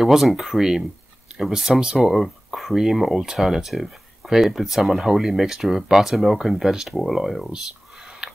It wasn't cream. It was some sort of cream alternative, created with some unholy mixture of buttermilk and vegetable oils.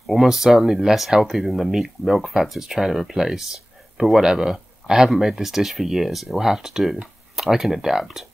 Almost certainly less healthy than the meat milk fats it's trying to replace. But whatever. I haven't made this dish for years. It will have to do. I can adapt.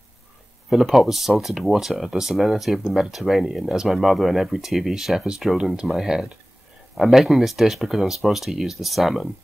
Fill a pot with salted water, the salinity of the Mediterranean, as my mother and every TV chef has drilled into my head. I'm making this dish because I'm supposed to use the salmon.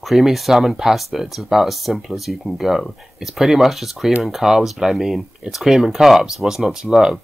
Creamy salmon pasta, it's about as simple as you can go. It's pretty much just cream and carbs, but I mean, it's cream and carbs, what's not to love?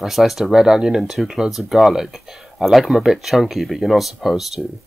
I sliced a red onion and two cloves of garlic. I like them a bit chunky, but you're not supposed to.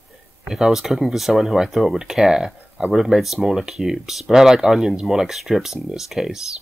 If I was cooking for someone who I thought would care, I would have made smaller cubes, but I like onions more like strips in this case.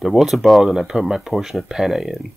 The water boiled and I put my portion of penne in.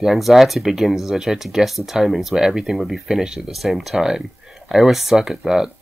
The anxiety begins as I try to guess the timings where everything would be finished at the same time. I always suck at that.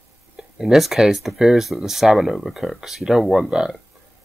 In this case, the fear is that the salmon overcooks. You don't want that.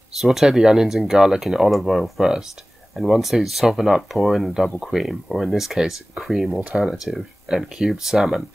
Saute the onions and garlic in olive oil first, and once they soften up, pour in the double cream, or in this case, cream alternative, and cubed salmon.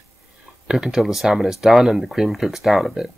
Cook until the salmon is done and the cream cooks down a bit.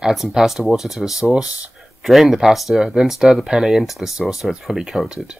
Add some pasta water to the sauce, drain the pasta, then stir the penne into the sauce so it's fully coated.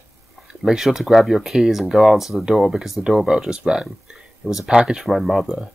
Make sure to grab your keys and go answer the door because the doorbell just rang. It was a package for my mother.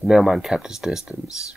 The mailman kept his distance.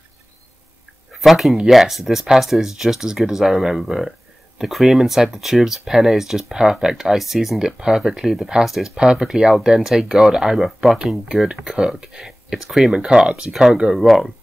Fucking yes, this pasta is just as good as I remember it. The cream inside the tubes of penne is just perfect. I seasoned it perfectly. The pasta is perfectly al dente. God, I'm a fucking good cook. It's cream and carbs. You can't go wrong.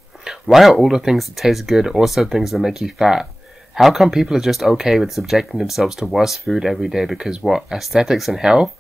Why are all the things that taste good also things that make you fat? How come people are just okay with subjecting themselves to worse food every day because what? Aesthetics and health?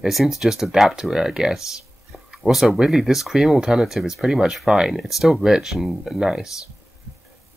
They seem to just adapt to it, I guess. Also, weirdly, this cream alternative is pretty much fine. It's still rich and nice.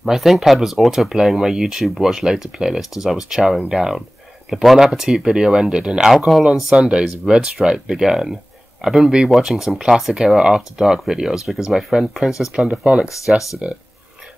My ThinkPad was auto playing my YouTube Watch Later playlist as I was chowing down. The Bon Appetit video ended and Alcohol on Sundays Red Stripe began. I've been rewatching some classic era After Dark videos because my friend Princess Plunderphonic suggested it.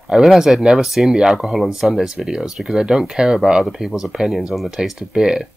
I realized I'd never seen the Alcohol on Sundays videos because I don't care about other people's opinions on the taste of beer.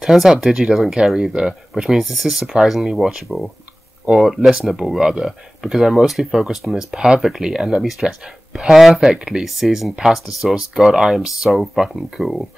Turns out Digi doesn't care either, which means this is surprisingly watchable. Or listenable, rather, because I'm mostly focused on this perfectly, and let me stress, perfectly seasoned pasta sauce. God, I am so fucking cool.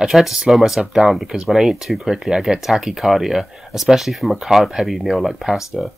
I tried to slow myself down because when I eat too quickly, I get tachycardia, especially from a carb heavy meal like pasta.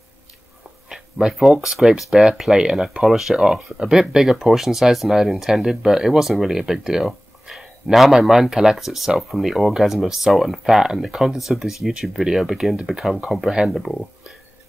My fork scrapes bare plate and I polished it off. A bit bigger portion size than I had intended, but it wasn't really a big deal. Now my mind collects itself from the orgasm of salt and fat and the contents of this YouTube video begin to become comprehensible.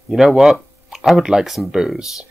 You know what? I would like some booze.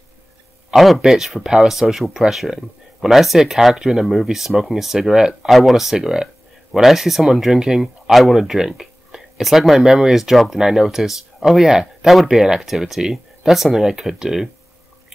I'm a bitch for parasocial pressuring. When I see a character in a movie smoking a cigarette, I want a cigarette. When I see someone drinking, I want a drink. It's like my memory is jogged and I notice, oh yeah, that would be an activity. That's something I could do.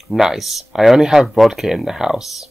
Nice. I only have vodka in the house.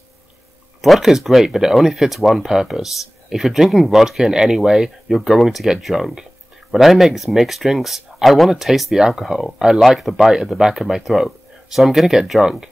Vodka is great, but it only fits one purpose. If you're drinking vodka in any way, you're going to get drunk. When I make mixed drinks, I want to taste the alcohol. I like the bite at the back of my throat. So I'm gonna get drunk.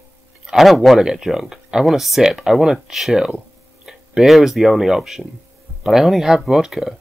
I don't want to get drunk. I want to sip. I want to chill. Beer is the only option. But I only have vodka.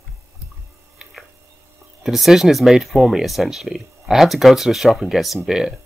The decision is made for me, essentially. I have to go to the shop and get some beer.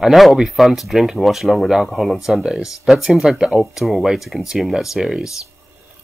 I know it'll be fun to drink and watch along with alcohol on Sundays. That seems like the optimal way to consume that series.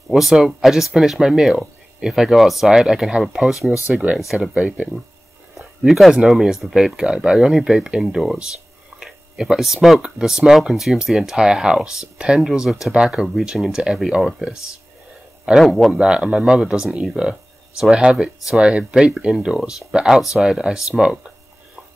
Also, I just finished my meal. If I go outside, I can have a post-meal cigarette instead of vaping. You guys know me as the vape guy, but I only vape indoors. If I smoke, the smell consumes the entire house, tendrils of tobacco reaching into every orifice. I don't want that, and my mother doesn't either. So I have it. So I vape indoors, but outside I smoke.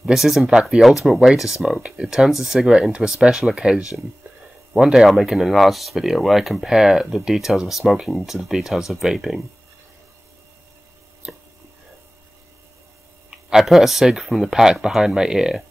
This is in fact the ultimate way to smoke. It turns the cigarette into a special occasion. One day I'll make an analysis video where I compare the details of smoking to the details of vaping. I put a cig from the pack behind my ear.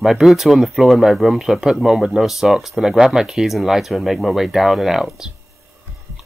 My boots are on the floor in my room, so I put them on with no socks, then I grab my keys and lighter and make my way down and out.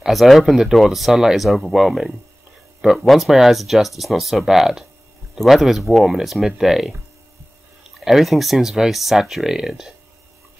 As I open the door, the sunlight is overwhelming. But once my eyes adjust, it's not so bad. The weather is warm and it's midday. Everything seems very saturated.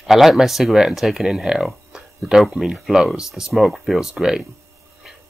I light my cigarette and take an inhale. The dopamine flows. The smoke feels great.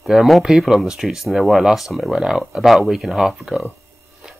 There are more people on the streets than there were last time I went out, about a week and a half ago.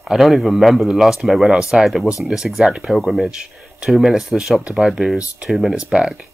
I don't even remember the last time I went outside that wasn't this exact pilgrimage. Two minutes to the shop to buy booze, two minutes back.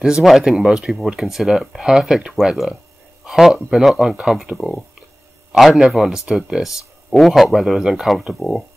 This is what I think most people would consider perfect weather. Hot but not uncomfortable. I've never understood this. All hot weather is uncomfortable.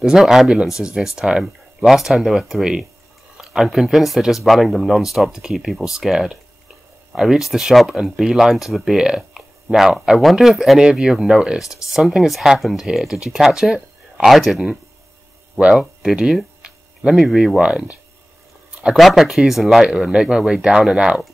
There's no ambulances this time. Last time there were three. I'm convinced they're just running them non-stop to keep people scared. I reach the shop and beeline to the beer. Now, I wonder if any of you have noticed something has happened here. Did you catch it? I didn't. Well, did you? Let me rewind. I grab my keys and lighter and make my way down and out.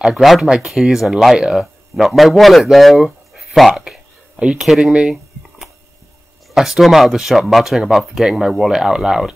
I grabbed my keys and lighter, not my wallet though. Fuck. Are you kidding me? I storm out of the shop muttering about forgetting my wallet out loud.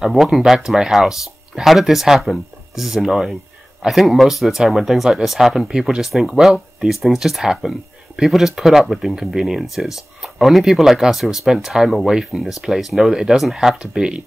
I'm walking back to my house. How did this happen? This is annoying. I think most of the time when things like this happen, people just think, well, these things just happen. People just put up with inconveniences. Only people like us who have spent time away from this place know that it doesn't have to be.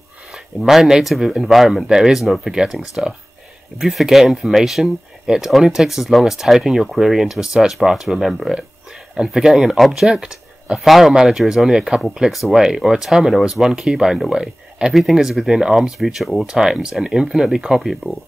In my native environment, there is no forgetting stuff. If you forget information, it only takes as long as typing your query into a search bar to remember it. And forgetting an object? A file manager is only a couple clicks away, or a terminal is one keybind away. Everything is within arm's reach at all times, and infinitely copyable.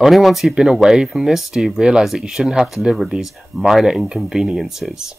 Only once you've been away from this do you realize that you shouldn't have to live with these minor inconveniences.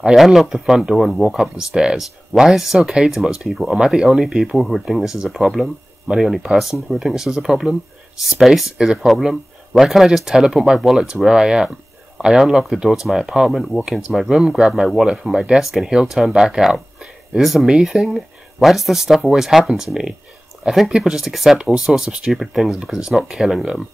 I unlock the front door and walk up the stairs. Why is this okay to most people? Am I the only people who would think this is a problem? Am I the only person who would think this is a problem? Space is a problem? Why can't I just teleport my wallet to where I am? I unlock the door to my apartment, walk into my room, grab my wallet from my desk, and he'll turn back out. Is this a me thing? Why does this stuff always happen to me? I think people just accept all sorts of stupid things because it's not killing them.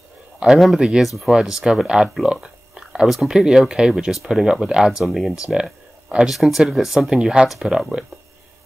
I remember the years before I discovered AdBlock. I was completely okay with just putting up with ads on the internet. I just considered it something you had to put up with.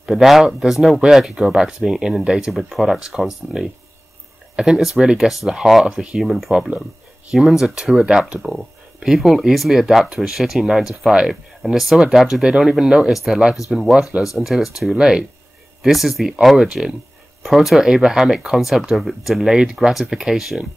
But now, there's no way I could go back to being inundated with products constantly. I think this really gets to the heart of the human problem. Humans are too adaptable. People easily adapt to a shitty 9 to 5, and they're so adapted they don't even notice their life has been worthless until it's too late. This is the origin, proto-Abrahamic concept of delayed gratification.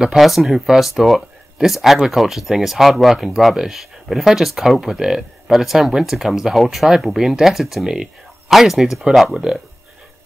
The person who first thought, this agriculture thing is hard work and rubbish, but if I just cope with it, by the time winter comes the whole tribe will be indebted to me. I just need to put up with it.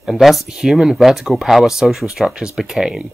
And thus human vertical power social structures became.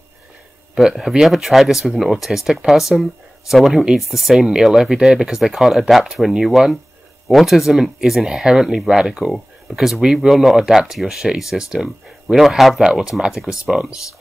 But have you ever tried this with an autistic person? Someone who eats the same meal every day because they can't adapt to a new one? Autism is inherently radical, because we will not adapt to your shitty system. We don't have that automatic response.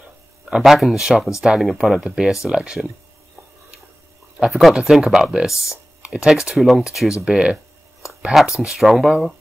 I'm back in the shop and standing in front of the beer selection. I forgot to think about this. It takes too long to choose a beer. Perhaps some Strongbow?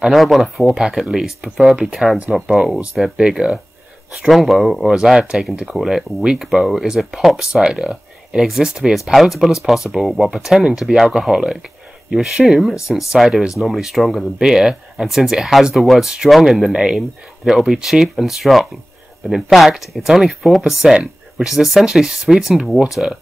I know I want a four pack at least, preferably cans, not bottles. They're bigger. Strongbow, or as I have taken to call it, Weak Bow, is a pop cider. It exists to be as palatable as possible while pretending to be alcoholic. You assume, since cider is normally stronger than beer, and since it has the word strong in the name, that it will be cheap and strong but in fact, it's only 4%, which is essentially sweetened water.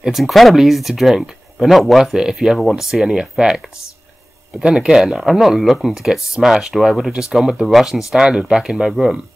It's incredibly easy to drink, but not worth it if you ever want to see any effects. But then again, I'm not looking to get smashed or I would have just gone with the Russian standard back in my room.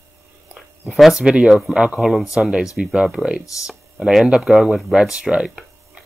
The first video from Alcohol on Sundays reverberates, and I end up going with Red Stripe.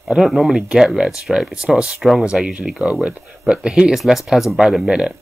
I don't normally get Red Stripe, it's not as strong as I usually go with, but the heat is less pleasant by the minute.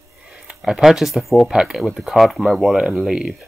I purchase the 4 pack with the card from my wallet and leave.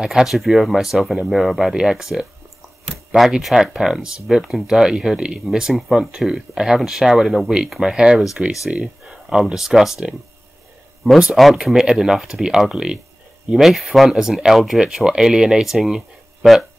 I catch a view of myself in a mirror by the exit. Baggy track pants, ripped and dirty hoodie, missing front tooth. I haven't showered in a week. My hair is greasy. I'm disgusting. Most aren't committed enough to be ugly. You may front as an eldritch or alienating, but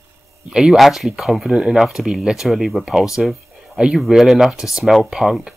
are you actually confident enough to be literally repulsive? Are you real enough to smell punk?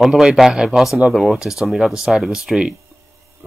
On the way back, I pass another autist on the other side of the street.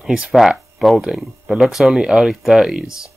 He's fat, balding, but looks only early thirties.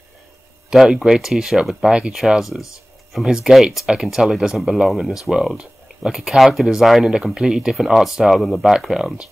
Dirty grey t-shirt with baggy trousers. From his gait, I can tell he doesn't belong in this world. Like a character designed in a completely different art style than the background.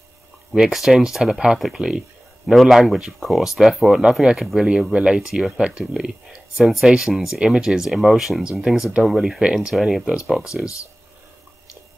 We exchange telepathically. No language, of course, therefore nothing I could really relay to you effectively. Sensations, images, emotions, and things that don't really fit into any of those boxes.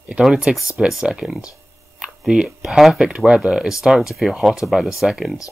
It only takes a split second. The perfect weather is starting to feel hotter by the second.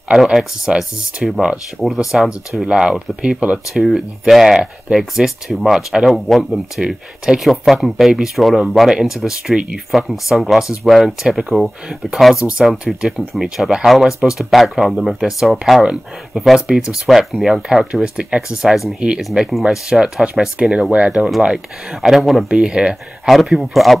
I don't exercise. This is too much. All of the sounds are too loud. The people are too there. They exist too much. I don't want them to. Take your fucking baby stroller and run it into the street, you fucking sunglasses wearing typical. The cars all sound too different from each other. How am I supposed to background them if they're so apparent? The first beads of sweat from the uncharacteristic exercise and heat is making my shirt touch my skin in a way I don't like. I don't want to be here. How do people put up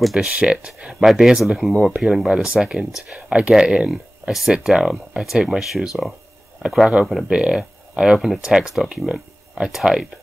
with this shit? My beers are looking more appealing by the second. I get in. I sit down. I take my shoes off. I crack open a beer. I open a text document. I type.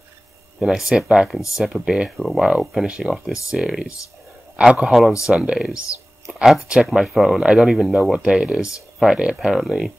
Then I sit back and sip a beer for a while, finishing off this series. Alcohol on Sundays. I have to check my phone. I don't even know what day it is. Friday, apparently.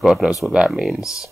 God knows what that means.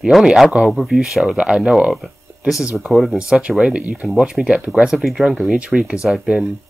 The only alcohol review show that I know of. This is recorded in such a way that you can watch me get progressively drunker each week as I've been.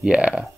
Yeah.